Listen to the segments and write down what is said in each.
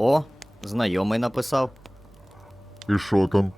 О, знайомий написав. І що там?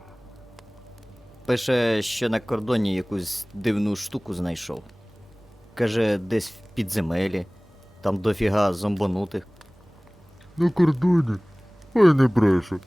Пише, що на кордоні якусь дивну штуку знайшов. Каже, десь в підземелі, там дофіга зомбонутих. На кордоні? Ой, не бреше.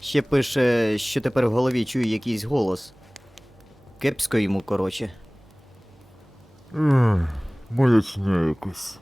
Ще пише, що тепер в голові чує якийсь голос. Кепсько йому, короче. Ех, маячня якась.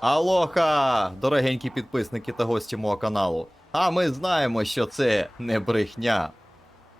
Алоха, дорогенькі підписники та гості мого каналу. А ми знаємо, що це не брехня.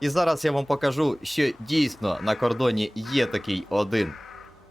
І зараз я вам покажу, що дійсно на кордоні є такий один.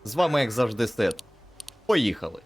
З вами, як завжди, Сет. Поїхали.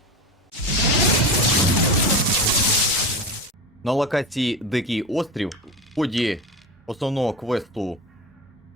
На локації Дикий острів в ході основного квесту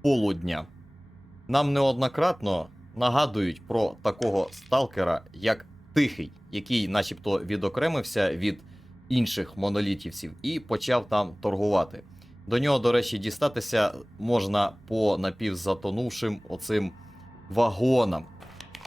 полудня нам неоднократно нагадують про такого сталкера, як Тихий, який начебто відокремився від інших монолітівців і почав там торгувати. До нього, до речі, дістатися можна по напівзатонувшим оцим вагонам.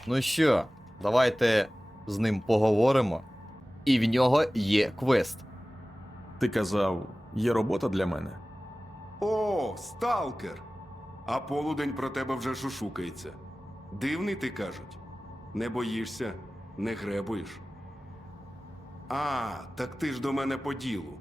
Ну що, давайте з ним поговоримо. І в нього є квест. Ти казав, є робота для мене. О, сталкер! А полудень про тебе вже шушукається. Дивний ти кажуть. Не боїшся, не гребуєш. А, так ти ж до мене по ділу.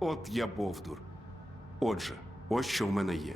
От я бовдур. Отже, ось що в мене є.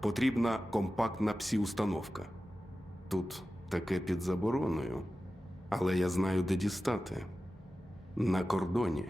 Потрібна компактна псі-установка. Тут таке під забороною. Але я знаю, де дістати. На кордоні.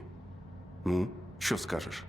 Ну, що скажеш?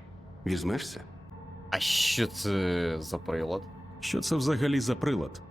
Візьмешся? А що це за прилад? Що це взагалі за прилад?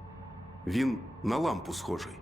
Він на лампу схожий,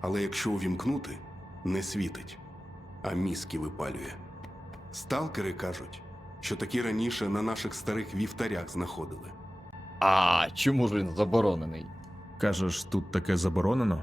але якщо увімкнути, не світить, а мізки випалює. Сталкери кажуть, що такі раніше на наших старих вівтарях знаходили. А чому ж він заборонений? Кажеш, тут таке заборонено?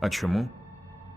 А чому?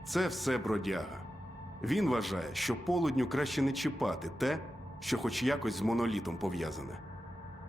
Це все бродяга. Він вважає, що полудню краще не чіпати те, що хоч якось з монолітом пов'язане.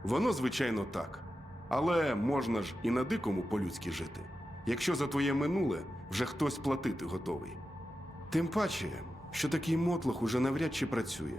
Воно, звичайно, так. Але можна ж і на дикому по-людськи жити, якщо за твоє минуле вже хтось платити готовий. Тим паче, що такий мотлох уже навряд чи працює,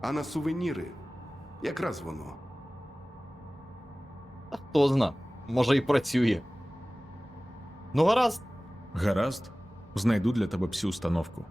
а на сувеніри якраз воно. А хто зна, може і працює. Ну гаразд, Гаразд, знайду для тебе всю установку.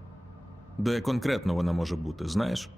Де конкретно вона може бути, знаєш?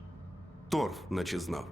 Торф, наче знав.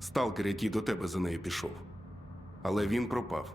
Сталкер, який до тебе за нею пішов. Але він пропав.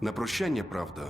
На прощання, правда,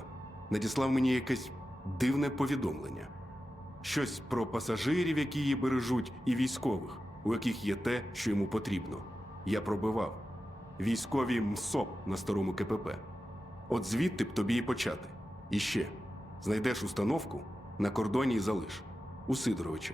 надіслав мені якесь дивне повідомлення. Щось про пасажирів, які її бережуть, і військових, у яких є те, що йому потрібно. Я пробивав. Військові МСОП на старому КПП. От звідти б тобі і почати. І ще знайдеш установку на кордоні і залиш. У Сидоровича.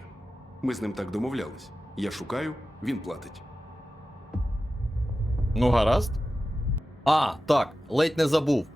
Ми з ним так домовлялись. Я шукаю, він платить. ну гаразд. А, так, ледь не забув.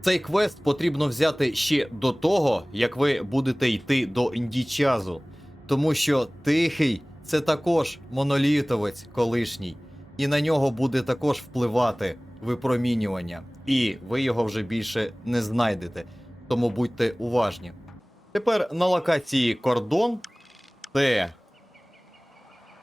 Цей квест потрібно взяти ще до того, як ви будете йти до індічазу. Тому що тихий це також монолітовець колишній, і на нього буде також впливати випромінювання. І ви його вже більше не знайдете. Тому будьте уважні. Тепер на локації кордон це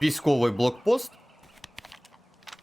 військовий блокпост.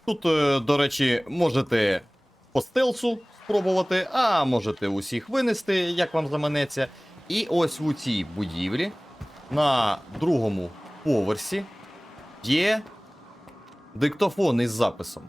Тут, е, до речі, можете по стелсу спробувати, а можете усіх винести, як вам заманеться. І ось у цій будівлі на другому поверсі є диктофон із записом.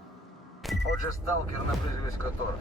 Отже, сталкер на прізвисько.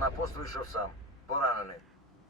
На пост вийшов сам, поранений.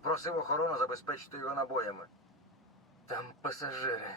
Просив охорону забезпечити його набоями. Там пасажири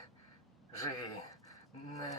живі, не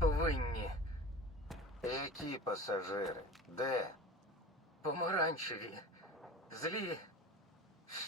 повинні. Які пасажири? Де? Помаранчеві. Злі.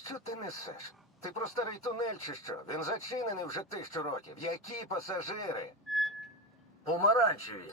Що ти несеш? Ти про старий тунель чи що? Він зачинений вже тисячу років. Які пасажири? Помаранчеві.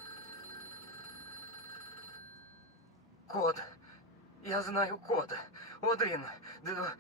Код. Я знаю код. Один. Два.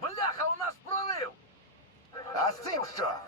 Бляха, у нас пролив! А з цим що?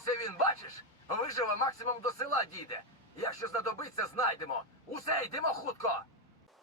Спікся він, бачиш? Виживе максимум до села дійде. Якщо знадобиться, знайдемо. Усе, йдемо хутко.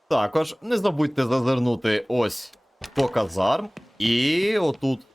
Також не забудьте зазирнути ось по казарм. І отут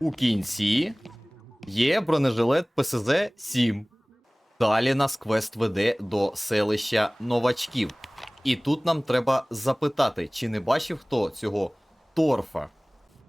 у кінці є бронежилет ПСЗ 7. Далі нас квест веде до селища новачків. І тут нам треба запитати, чи не бачив хто цього торфа.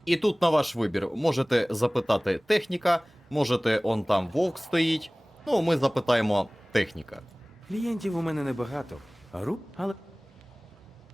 І тут на ваш вибір можете запитати техніка, можете он там вовк стоїть. Ну, ми запитаємо техніка. Клієнтів у мене небагато. Ру, але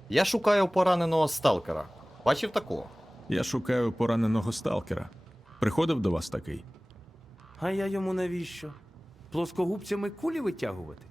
Я шукаю пораненого сталкера. Бачив такого? Я шукаю пораненого сталкера. Приходив до вас такий. а я йому навіщо? Плоскогубцями кулі витягувати?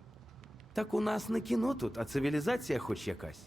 Так у нас не кіно тут, а цивілізація хоч якась.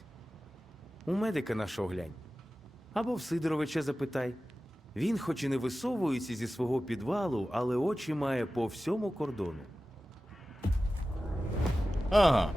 У медика нашого глянь. Або в Сидоровича запитай. Він, хоч і не висовується зі свого підвалу, але очі має по всьому кордону. Ага.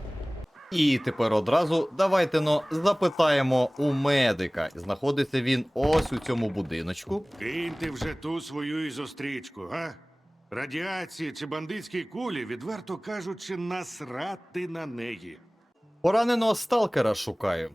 І тепер одразу давайте но запитаємо у медика. Знаходиться він ось у цьому будиночку. Киньте вже ту свою ізострічку, га? Радіації чи бандитські кулі, відверто кажучи, насрати на неї. Пораненого сталкера шукаю.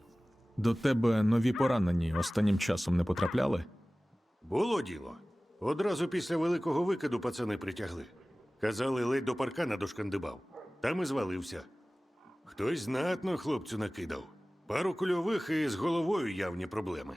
До тебе нові поранені останнім часом не потрапляли? Було діло. Одразу після великого викиду пацани притягли. Казали, ледь до паркана дошкандибав. Там і звалився. Хтось знатно хлопцю накидав. Пару кульових і з головою явні проблеми.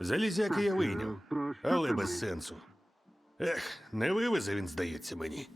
Залізяки я вийняв, але без сенсу. Ех, не вивезе він, здається мені.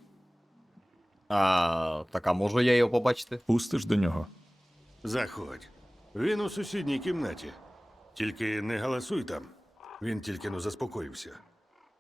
А так а можу я його побачити? Пустиш до нього? Заходь. Він у сусідній кімнаті. Тільки не галасуй там. Він тільки но заспокоївся.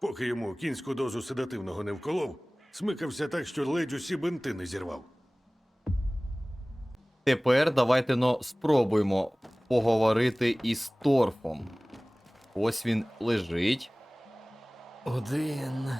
Поки йому кінську дозу седативного не вколов, смикався так, що ледь усі бинти не зірвав. Тепер давайте но спробуємо поговорити із торфом. Ось він лежить. Один.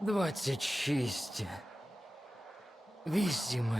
Двадцять шість. Вісім.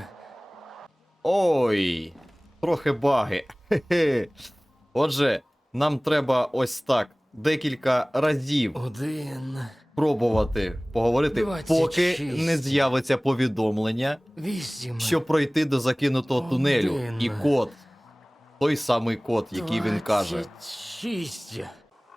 Ой, трохи баги. Хе-хе. Отже, нам треба ось так декілька разів Один. пробувати поговорити, Двадцять поки не з'явиться повідомлення, Вісім. щоб пройти до закинутого тунелю. І код. Той самий код, який він каже.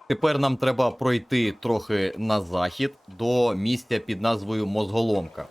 Тепер нам треба пройти трохи на захід до місця під назвою Мозголомка.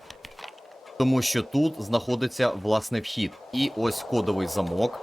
Тому що тут знаходиться власне вхід. І ось кодовий замок.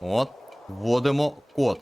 От. Вводимо код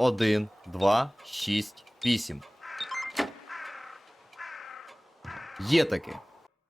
1, 2, 6, 8. Є таке.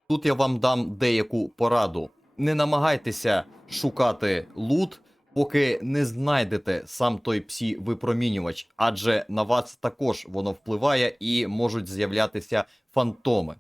Тут я вам дам деяку пораду. Не намагайтеся шукати лут, поки не знайдете сам той псі випромінювач, адже на вас також воно впливає і можуть з'являтися фантоми.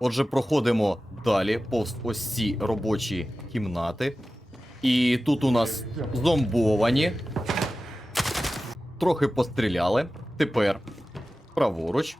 Отже, проходимо далі повз ось ці робочі кімнати. І тут у нас зомбовані. Трохи постріляли. Тепер праворуч.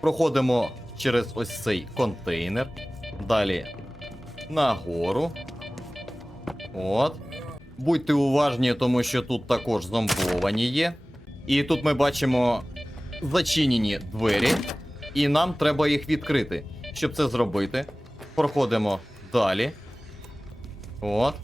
Проходимо через ось цей контейнер. Далі нагору. От. Будьте уважні, тому що тут також зомбовані є. І тут ми бачимо зачинені двері. І нам треба їх відкрити. Щоб це зробити, проходимо далі. От.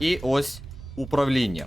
І ось управління.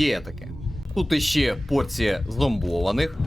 Є таке. Тут іще порція зомбованих.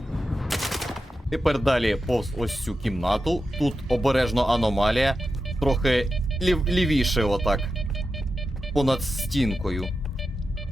Тепер далі повз ось цю кімнату. Тут обережно аномалія. Трохи лів, лівіше, отак. Понад стінкою.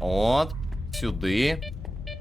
От. Сюди.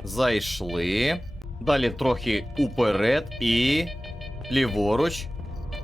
Зайшли. Далі трохи уперед і ліворуч.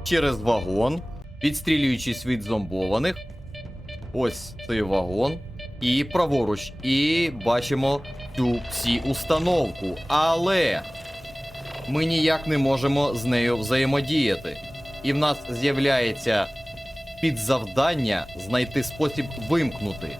Через вагон. Відстрілюючись від зомбованих. Ось цей вагон. І праворуч. І бачимо цю всі установку. Але ми ніяк не можемо з нею взаємодіяти. І в нас з'являється підзавдання знайти спосіб вимкнути.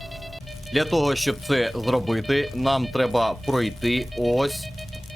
Для того, щоб це зробити, нам треба пройти ось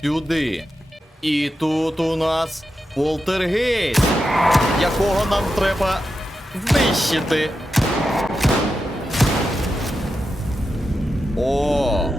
сюди. І тут у нас полтергейст, якого нам треба знищити. О!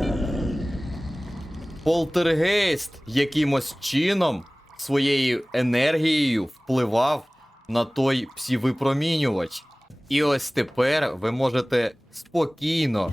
Полтергейст якимось чином своєю енергією впливав на той псівипромінювач. І ось тепер ви можете спокійно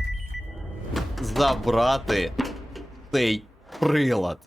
забрати цей прилад.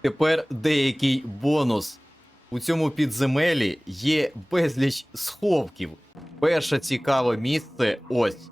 Тепер деякий бонус. У цьому підземелі є безліч сховків. Перше цікаве місце ось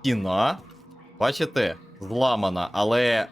стіна. Бачите? Зламана, але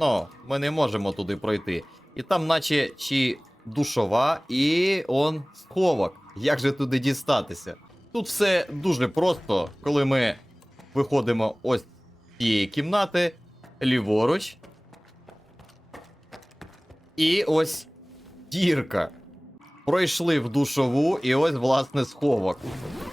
ну, ми не можемо туди пройти. І там, наче чи душова, і он сховок. Як же туди дістатися? Тут все дуже просто, коли ми виходимо ось з цієї кімнати, ліворуч. І ось дірка. Пройшли в душову, і ось, власне, сховок.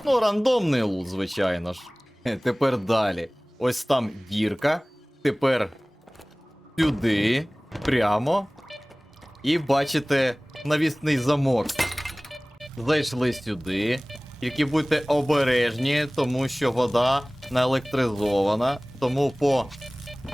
Ну, рандомний лут, звичайно ж. Тепер далі. Ось там дірка. Тепер сюди, прямо. І бачите навісний замок. Зайшли сюди. Тільки будьте обережні, тому що вода наелектризована. Тому по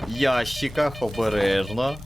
ящиках обережно.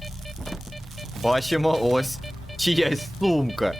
Бачимо ось чиясь сумка.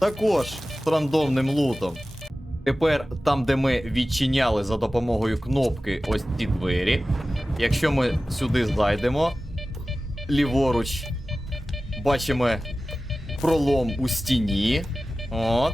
Також з рандомним лутом. Тепер там, де ми відчиняли за допомогою кнопки ось ці двері. Якщо ми сюди зайдемо, ліворуч бачимо пролом у стіні. От.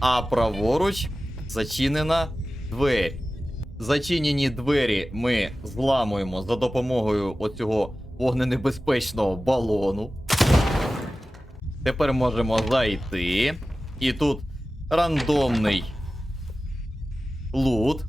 А праворуч зачинена двері. Зачинені двері ми зламуємо за допомогою оцього вогненебезпечного балону. Тепер можемо зайти. І тут рандомний лут.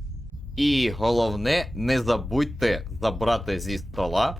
І головне, не забудьте забрати зі стола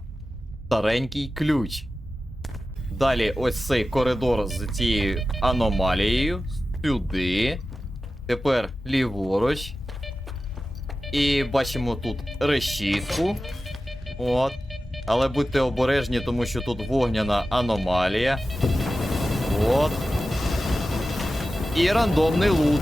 старенький ключ. Далі ось цей коридор з цією аномалією. Сюди. Тепер ліворуч. І бачимо тут решітку. От. Але будьте обережні, тому що тут вогняна аномалія. От. І рандомний лут.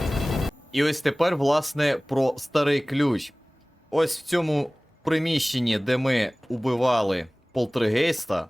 І ось тепер, власне, про старий ключ. Ось в цьому приміщенні, де ми убивали полтергейста,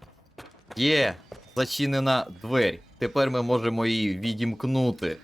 є зачинена двері. Тепер ми можемо її відімкнути.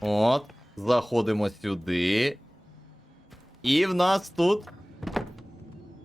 От. Заходимо сюди. І в нас тут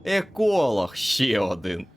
еколог ще один.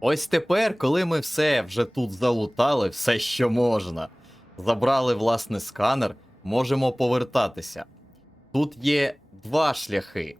Ось тепер, коли ми все вже тут залутали, все, що можна, забрали власне сканер, можемо повертатися. Тут є два шляхи.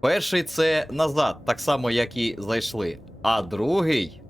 Перший це назад, так само, як і зайшли. А другий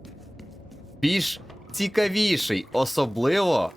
більш цікавіший, особливо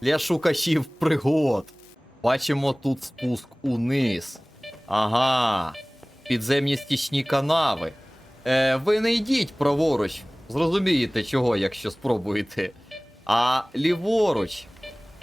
для шукачів пригод. Бачимо тут спуск униз. Ага, підземні стічні канави. Е, ви не йдіть праворуч. Зрозумієте чого, якщо спробуєте. А ліворуч.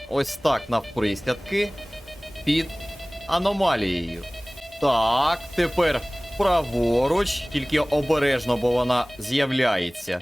Ось так навприсядки під аномалією. Так, тепер праворуч, тільки обережно, бо вона з'являється.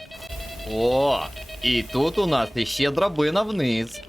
О, і тут у нас іще драбина вниз.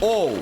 Оу!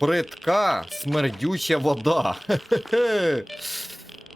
Бридка, смердюча вода. Хе-хе-хе.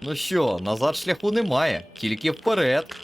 Ну що, назад шляху немає, тільки вперед.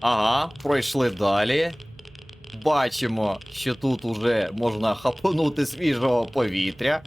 Ага, пройшли далі. Бачимо, що тут уже можна хапанути свіжого повітря,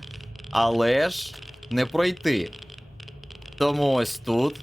але ж не пройти. Тому ось тут.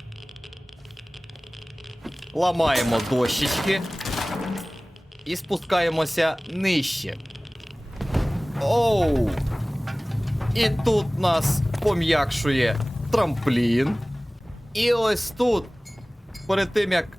Ламаємо дощечки і спускаємося нижче. Оу! І тут нас пом'якшує трамплін. І ось тут, перед тим як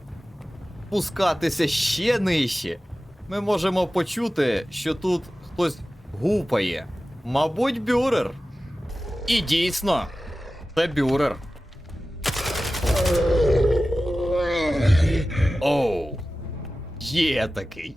спускатися ще нижче, ми можемо почути, що тут хтось гупає. Мабуть, бюрер. І дійсно, це бюрер. Оу. Є такий.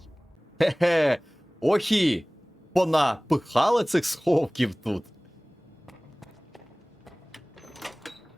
Хе-хе. Охі. Понапихали цих сховків тут.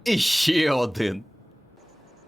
І ще один.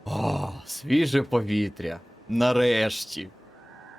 О, свіже повітря. Нарешті.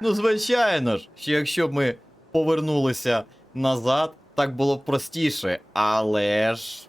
Ну, звичайно ж, що якщо б ми повернулися назад, так було б простіше. Але ж.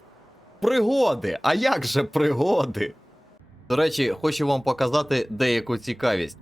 Пригоди! А як же пригоди? До речі, хочу вам показати деяку цікавість.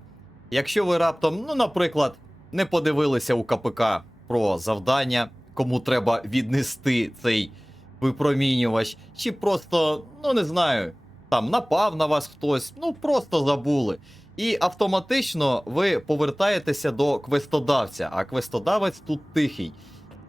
Якщо ви раптом, ну, наприклад, не подивилися у КПК про завдання, кому треба віднести цей випромінювач, чи просто, ну не знаю, там напав на вас хтось, ну просто забули. І автоматично ви повертаєтеся до квестодавця, а квестодавець тут тихий.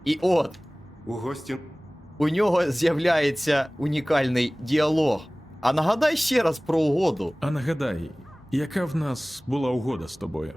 І от, У гості у нього з'являється унікальний діалог. А нагадай ще раз про угоду. А нагадай, яка в нас була угода з тобою?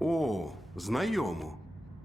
О, знайомо.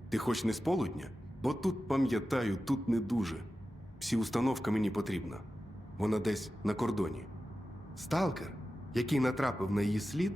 Ти хоч не з полудня? Бо тут пам'ятаю, тут не дуже. Всі установка мені потрібна. Вона десь на кордоні. Сталкер, який натрапив на її слід,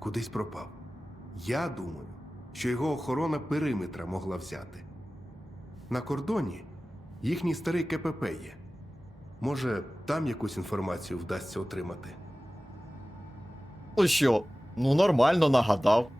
кудись пропав. Я думаю, що його охорона периметра могла взяти. На кордоні їхній старий КПП є. Може, там якусь інформацію вдасться отримати. Ну що, ну нормально нагадав.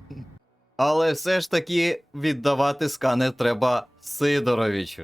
Але все ж таки віддавати сканер треба Сидоровичу.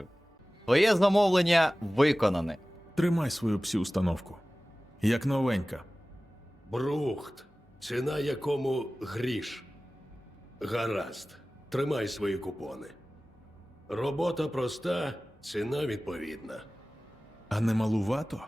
Твоє замовлення виконане. Тримай свою псі установку. Як новенька. Брухт, ціна якому гріш. Гаразд, тримай свої купони. Робота проста, ціна відповідна. А не малувато?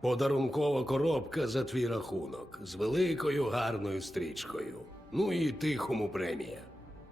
Подарункова коробка за твій рахунок з великою гарною стрічкою. Ну і тихому премія.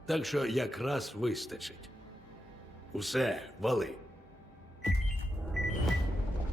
Так що якраз вистачить. Усе, вали.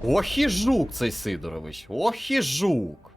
Ох і жук цей Сидорович, ох і жук.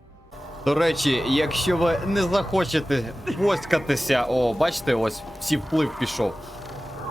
До речі, якщо ви не захочете поськатися, о, бачите, ось всі вплив пішов.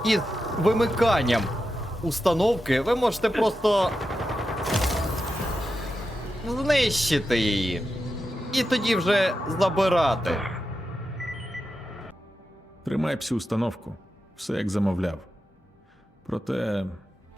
Із вимиканням установки ви можете просто знищити її. І тоді вже забирати. Тримай псі установку. Все як замовляв. Проте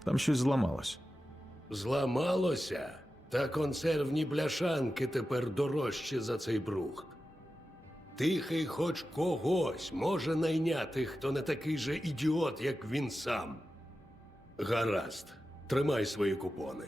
там щось зламалось. Зламалося, та консервні бляшанки тепер дорожчі за цей брухт. Тихий хоч когось може найняти, хто не такий же ідіот, як він сам. Гаразд, тримай свої купони.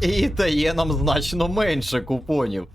І дає нам значно менше купонів.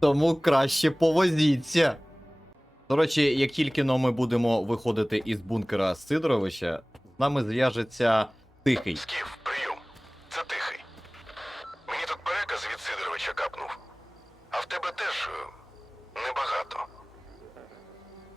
Тому краще повозіться. До речі, як тільки но ми будемо виходити із бункера Сидоровича, з нами зв'яжеться тихий. Скіф, прийом. Це тихий. Мені тут переказ від Сидоровича капнув. А в тебе теж е, небагато.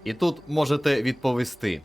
І тут можете відповісти: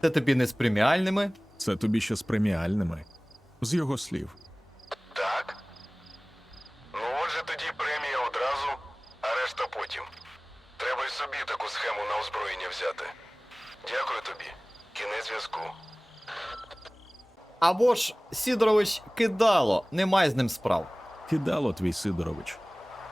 це тобі не з преміальними, Це тобі ще з преміальними. З його слів. Так. Ну, отже, тоді премія одразу, а решта потім. Треба й собі таку схему на озброєння взяти. Дякую тобі. Кінець зв'язку. або ж Сидорович кидало, немає з ним справ. Кидало твій Сидорович.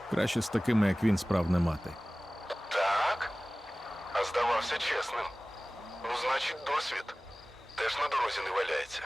Краще з такими, як він, справ не мати. Так. А здавався чесним. Ну, значить, досвід теж на дорозі не валяється.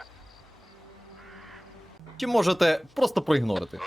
Чи можете просто проігнорити? Ну,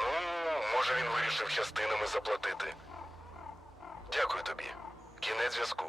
може він вирішив частинами заплатити. Дякую тобі. Кінець зв'язку.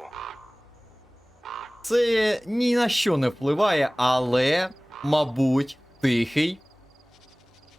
Це ні на що не впливає, але, мабуть, тихий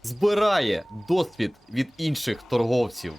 збирає досвід від інших торговців.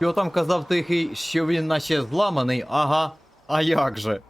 Що там казав тихий, що він наче зламаний? Ага, а як же?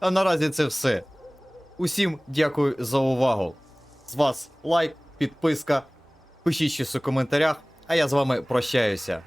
А наразі це все. Усім дякую за увагу. З вас лайк, підписка, пишіть щось у коментарях, а я з вами прощаюся.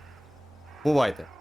Бувайте!